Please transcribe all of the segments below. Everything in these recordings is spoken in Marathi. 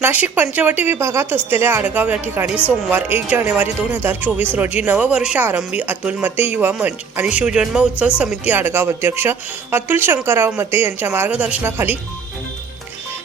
नाशिक पंचवटी विभागात असलेल्या आडगाव या ठिकाणी सोमवार एक जानेवारी दोन हजार चोवीस रोजी नववर्ष आरंभी अतुल मते युवा मंच आणि शिवजन्म उत्सव समिती आडगाव अध्यक्ष अतुल शंकरराव मते यांच्या मार्गदर्शनाखाली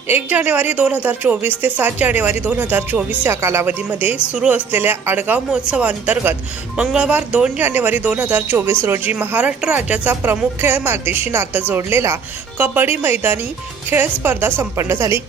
एक जानेवारी दोन हजार चोवीस ते सात जानेवारी दोन हजार चोवीस या कालावधीमध्ये सुरू असलेल्या आडगाव महोत्सवाअंतर्गत मंगळवार दोन जानेवारी दोन हजार चोवीस रोजी महाराष्ट्र राज्याचा प्रमुख खेळ मार्देशी नातं जोडलेला कबड्डी मैदानी खेळ स्पर्धा संपन्न झाली.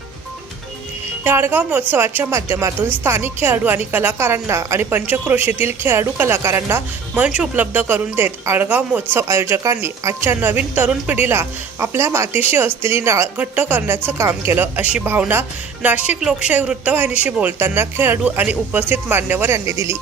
या आडगाव महोत्सवाच्या माध्यमातून स्थानिक खेळाडू आणि कलाकारांना आणि पंचक्रोशीतील खेळाडू कलाकारांना मंच उपलब्ध करून देत आडगाव महोत्सव आयोजकांनी आजच्या नवीन तरुण पिढीला आपल्या मातीशी असलेली नाळ घट्ट करण्याचं काम केलं अशी भावना नाशिक लोकशाही वृत्तवाहिनीशी बोलताना खेळाडू आणि उपस्थित मान्यवर यांनी दिली.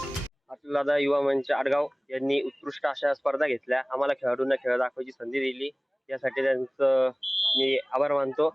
दादा युवा मंच आडगाव यांनी उत्कृष्ट अशा स्पर्धा घेतल्या. आम्हाला खेळाडूंना खेळ दाखवायची संधी दिली. यासाठी त्यांचं मी आभार मानतो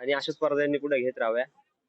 आणि अशा स्पर्धा त्यांनी पुढे घेत राहाव्या.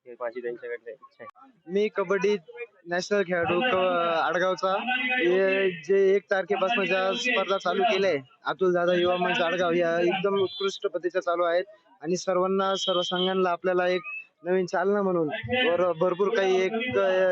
हे माझी त्यांच्याकडे इच्छा आहे. मी कबड्डी नॅशनल खेळाडू क- आडगावचा. हे जे एक तारखेपासून ज्या स्पर्धा चालू केल्या आहे अतुल दादा युवा मंच आडगाव या एकदम उत्कृष्ट पद्धतीच्या चालू आहेत. आणि सर्वांना सर्व संघांना आपल्याला एक नवीन चालना म्हणून वर भरपूर काही एक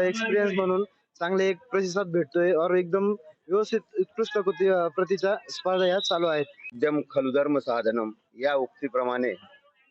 एक्सपिरियन्स म्हणून चांगले एक प्रतिसाद भेटतोय. और एकदम व्यवस्थित उत्कृष्ट प्रति- प्रतीच्या स्पर्धा या चालू आहेत. जम खलुधर्म साधनम या उक्तीप्रमाणे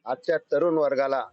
आजच्या तरुण वर्गाला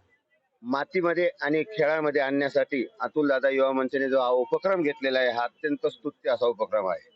मातीमध्ये आणि खेळामध्ये आणण्यासाठी अतुल दादा युवा मंचने जो हा उपक्रम घेतलेला आहे हा अत्यंत स्तुत्य असा उपक्रम आहे.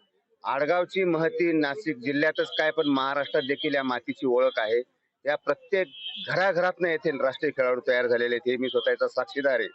आडगावची महती नाशिक जिल्ह्यातच काय पण महाराष्ट्रात देखील या मातीची ओळख आहे. या प्रत्येक घराघरातनं येथे राष्ट्रीय खेळाडू तयार झालेले आहेत हे मी स्वतःचा साक्षीदार आहे.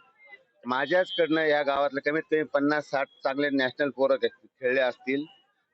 माझ्याचकडनं या गावातले कमीत कमी पन्नास साठ चांगले नॅशनल पोरं खेळले असतील.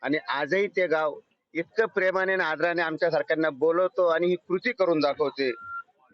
आणि आजही ते गाव इतकं प्रेमाने आणि आदराने आमच्या सारख्यांना बोलवतो आणि ही कृती करून दाखवते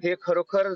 हे खरोखर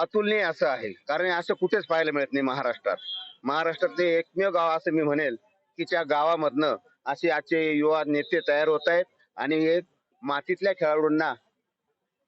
अतुलनीय असं आहे. कारण असं कुठेच पाहायला मिळत नाही महाराष्ट्रात. महाराष्ट्रातले एकमेव गाव असं मी म्हणेल की त्या गावामधनं असे आजचे युवा नेते तयार होत आहेत आणि हे मातीतल्या खेळाडूंना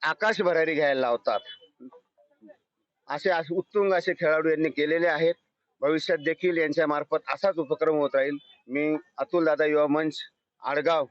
आकाश भरारी घ्यायला लावतात. असे असे उत्तुंग असे खेळाडू यांनी केलेले आहेत. भविष्यात देखील यांच्या मार्फत असाच उपक्रम होत राहील. मी अतुल दादा युवा मंच आडगाव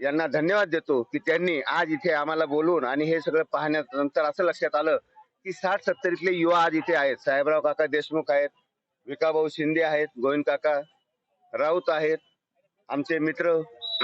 यांना धन्यवाद देतो की त्यांनी आज इथे आम्हाला बोलून आणि हे सगळं पाहण्यानंतर असं लक्षात आलं की साठ सत्तरीतले युवा आज इथे आहेत. साहेबराव काका देशमुख आहेत विकाभाऊ शिंदे आहेत गोविंद काका राऊत आहेत आमचे मित्र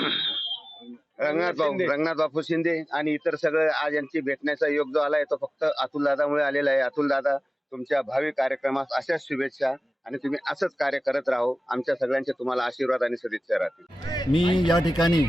रंगनाथ भाऊ शिंदे. रंगनाथ बापू शिंदे आणि इतर सगळे आज यांची भेटण्याचा योग जो आलाय तो फक्त अतुल दादामुळे आलेला आहे. अतुल दादा तुमच्या भावी कार्यक्रमास अशाच शुभेच्छा आणि तुम्ही असंच कार्य करत राहो. आमच्या सगळ्यांचे तुम्हाला आशीर्वाद आणि सदिच्छा राहतील. मी या ठिकाणी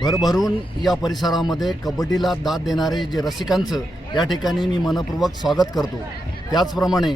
भरभरून या परिसरामध्ये कबड्डीला दाद देणारे जे रसिकांचं या ठिकाणी मी मनपूर्वक स्वागत करतो. त्याचप्रमाणे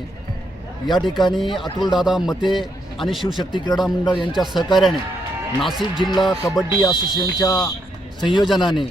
या ठिकाणी अतुलदादा मते आणि शिवशक्ती क्रीडा मंडळ यांच्या सहकार्याने नाशिक जिल्हा कबड्डी असोसिएशनच्या संयोजनाने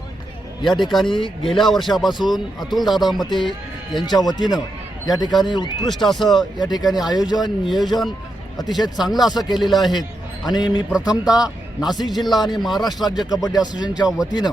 या ठिकाणी गेल्या वर्षापासून अतुलदादा मते यांच्या वतीनं या ठिकाणी उत्कृष्ट असं या ठिकाणी आयोजन नियोजन अतिशय चांगलं असं केलेलं आहे. आणि मी प्रथमतः नाशिक जिल्हा आणि महाराष्ट्र राज्य कबड्डी असोसिएशनच्या वतीनं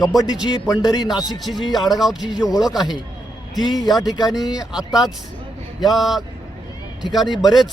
कबड्डीची पंढरी नाशिकची जी आडगावची जी ओळख आहे ती या ठिकाणी आत्ताच या ठिकाणी बरेच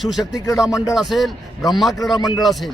शिवशक्ती क्रीडा मंडळ असेल ब्रह्मा क्रीडा मंडळ असेल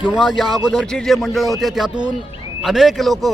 किंवा या अगोदरचे जे मंडळ होते त्यातून अनेक लोक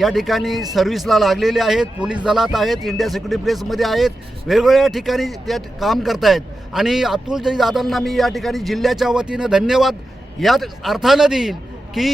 या ठिकाणी सर्व्हिसला लागलेले आहेत पोलीस दलात आहेत इंडिया सिक्युरिटी प्रेसमध्ये आहेत वेगवेगळ्या ठिकाणी त्या काम करतायत. आणि अतुल दादांना मी या ठिकाणी जिल्ह्याच्या वतीनं धन्यवाद यात अर्थानं देईन की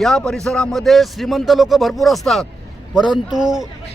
या परिसरामध्ये श्रीमंत लोक भरपूर असतात. परंतु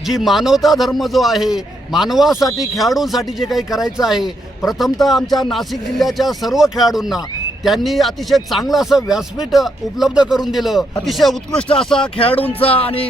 जी मानवता धर्म जो आहे मानवासाठी खेळाडूंसाठी जे काही करायचं आहे प्रथमतः आमच्या नाशिक जिल्ह्याच्या सर्व खेळाडूंना त्यांनी अतिशय चांगलं असं व्यासपीठ उपलब्ध करून दिलं. अतिशय उत्कृष्ट असा खेळाडूंचा आणि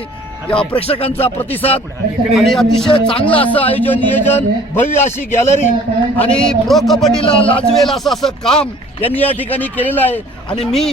या प्रेक्षकांचा प्रतिसाद आणि अतिशय चांगलं असं आयोजन नियोजन भव्य अशी गॅलरी आणि प्रो कबड्डीला लाजवेल असं असं काम यांनी या ठिकाणी केलेलं आहे. आणि मी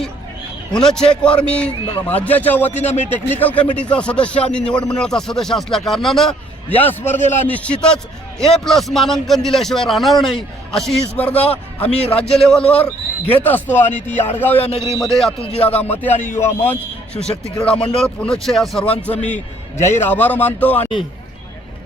पुनश्च एक वार मी राज्याच्या वतीनं मी टेक्निकल कमिटीचा सदस्य आणि निवड मंडळाचा सदस्य असल्या कारणानं या स्पर्धेला निश्चितच ए प्लस मानांकन दिल्याशिवाय राहणार नाही अशी ही स्पर्धा आम्ही राज्य लेवलवर घेत असतो आणि ती आडगाव या नगरीमध्ये अतुलजी दादा मते आणि युवा मंच शिवशक्ती क्रीडा मंडळ पुनश्च या सर्वांचं मी जाहीर आभार मानतो आणि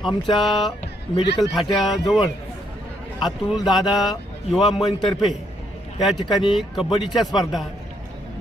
आमच्या मेडिकल फाट्याजवळ अतुल दादा युवा मंचतर्फे या ठिकाणी कबड्डीच्या स्पर्धा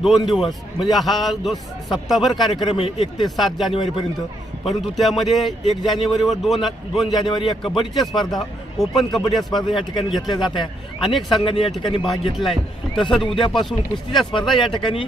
दोन दिवस म्हणजे हा जो सप्ताहभर कार्यक्रम आहे एक ते सात जानेवारीपर्यंत. परंतु त्यामध्ये एक जानेवारीवर दोन दोन जानेवारी या कबड्डीच्या स्पर्धा ओपन कबड्डी स्पर्धा या ठिकाणी घेतल्या जात आहे. अनेक संघांनी या ठिकाणी भाग घेतला आहे. तसंच उद्यापासून कुस्तीच्या स्पर्धा या ठिकाणी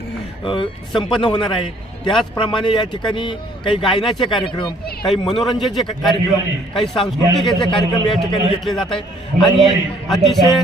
संपन्न होणार आहे. त्याचप्रमाणे या ठिकाणी काही गायनाचे कार्यक्रम काही मनोरंजनचे कार्यक्रम काही सांस्कृतिक याचे कार्यक्रम या ठिकाणी घेतले जात आहे. आणि अतिशय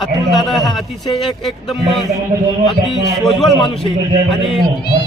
अतुल दादा हा अतिशय एक एकदम अगदी सोज्वल माणूस आहे. आणि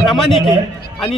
प्रामाणिक आहे. आणि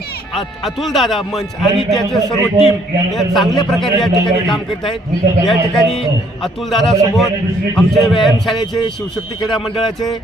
अतुलदादा मंच आणि त्याचं सर्व टीम या चांगल्या प्रकारे या ठिकाणी काम करत आहेत. या ठिकाणी अतुलदादासोबत आमचे व्यायामशाळेचे शिवशक्ती क्रीडा मंडळाचे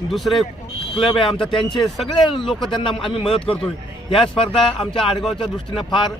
दुसरे क्लब आहे आमचा त्यांचे सगळे लोक त्यांना आम्ही मदत करतोय. या स्पर्धा आमच्या आडगावच्या दृष्टीनं फार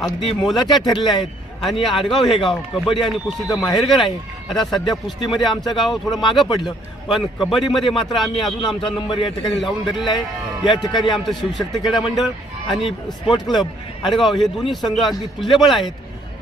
अगदी मोलाच्या ठरल्या आहेत. आणि आडगाव हे गाव कबड्डी आणि कुस्तीचं माहेरघर आहे. आता सध्या कुस्तीमध्ये आमचं गाव थोडं मागं पडलं. पण कबड्डीमध्ये मात्र आम्ही अजून आमचा नंबर या ठिकाणी लावून धरलेला आहे. या ठिकाणी आमचं शिवशक्ती क्रीडा मंडळ आणि स्पोर्ट क्लब आडगाव हे दोन्ही संघ अगदी तुल्यबळ आहेत.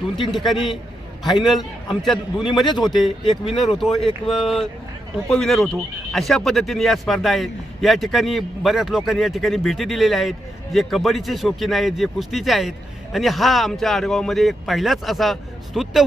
दोन तीन ठिकाणी फायनल आमच्या दोन्हीमध्येच होते. एक विनर होतो एक उपविनर होतो. अशा पद्धतीने या स्पर्धा आहेत या ठिकाणी बऱ्याच लोकांनी या ठिकाणी भेटी दिलेल्या आहेत. जे कबड्डीचे शौकीन आहेत जे कुस्तीचे आहेत. आणि हा आमच्या आडगावमध्ये एक पहिलाच असा स्तुत्य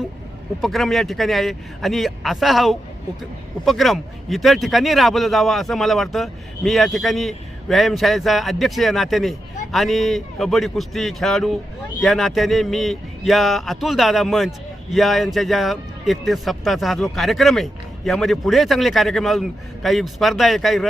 उपक्रम या ठिकाणी आहे. आणि असा हा उप उपक्रम इतर ठिकाणी राबवला जावा असं मला वाटतं. मी या ठिकाणी व्यायामशाळेचा अध्यक्ष या नात्याने आणि कबड्डी कुस्ती खेळाडू या नात्याने मी या अतुल दादा मंच या यांच्या ज्या एक ते सप्ताहाचा हा जो कार्यक्रम आहे यामध्ये पुढे चांगले कार्यक्रम अजून काही स्पर्धा आहे काही र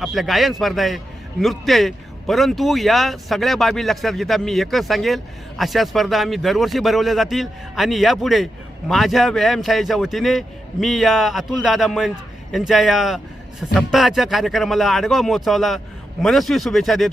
आपल्या गायन स्पर्धा आहे नृत्य आहे. परंतु या सगळ्या बाबी लक्षात घेता मी एकच सांगेल अशा स्पर्धा आम्ही दरवर्षी भरवल्या जातील आणि यापुढे माझ्या व्यायामशाळेच्या वतीने मी या अतुल दादा मंच यांच्या या सप्ताहाच्या कार्यक्रमाला आडगाव महोत्सवाला मनस्वी शुभेच्छा देत.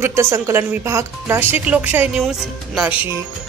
वृत्तसंकलन विभाग नाशिक लोकशाही न्यूज नाशिक.